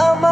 আমার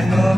I know.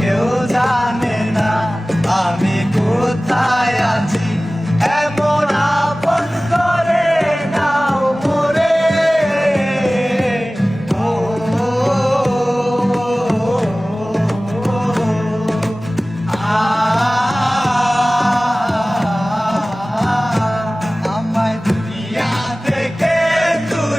কেউ জানে।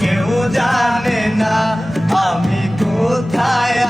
কেউ জানে না আমি কোথায়